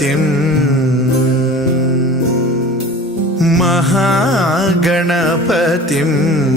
സത്യം महागणपतिं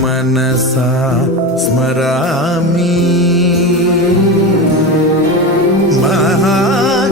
मनसा स्मरामि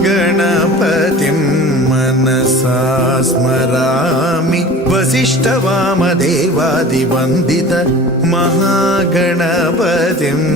महागणपतिं मनसा स्मरामि वसिष्ठवामदेवादिवन्दित महागणपतिम्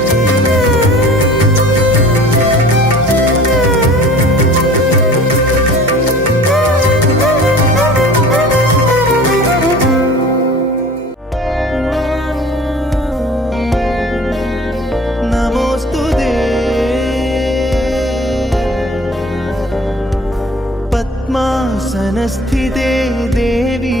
स्थिते देवी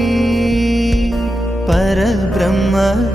परब्रह्मस्वरूपिणी।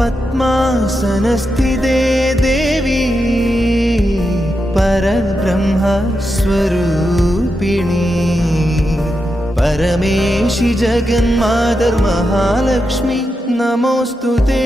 पद्मासनस्थिते देवी परब्रह्मस्वरूपिणी। परमेशि जगन्मातर्महालक्ष्मि नमोऽस्तु ते।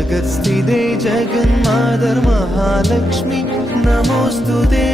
ജഗത്സ്ഥിതേ ജഗന്മാതർ മഹാലക്ഷ്മി നമോസ്തുതേ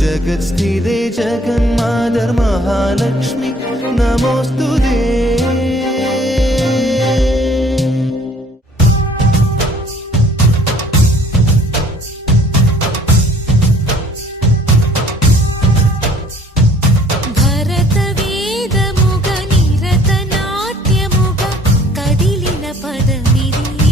ജഗത്സ്ഥിതേ ജഗന്മാതർ മഹാലക്ഷ്മി നമോസ്തുതേ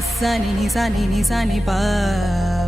సని ని సని ని సని ప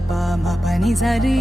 ప మ పని సరి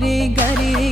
రి గరి రే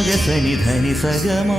సని ధని సజమా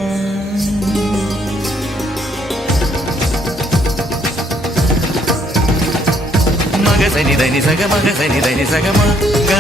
మగ సని ధని సగ మగ సని ధని సగ మగ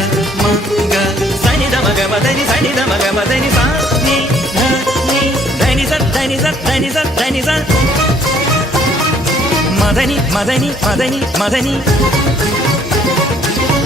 మగ సని ధ మగ మదని సని ధ మగ మదని సా ని ధ ని ధని స ధని స ధని స ధని స. మదని మదని మదని మదని.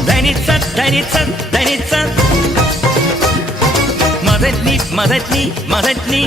ధని స ధని స ధని స. మొదట్ని మదని మొదట్ని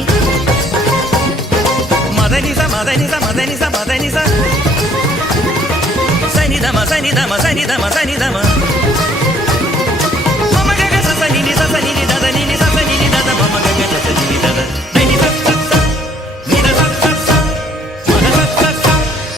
మదనిస మదనిస మదనిస మదనిస. సనిదమ సనిదమ సనిదమ సనిదమ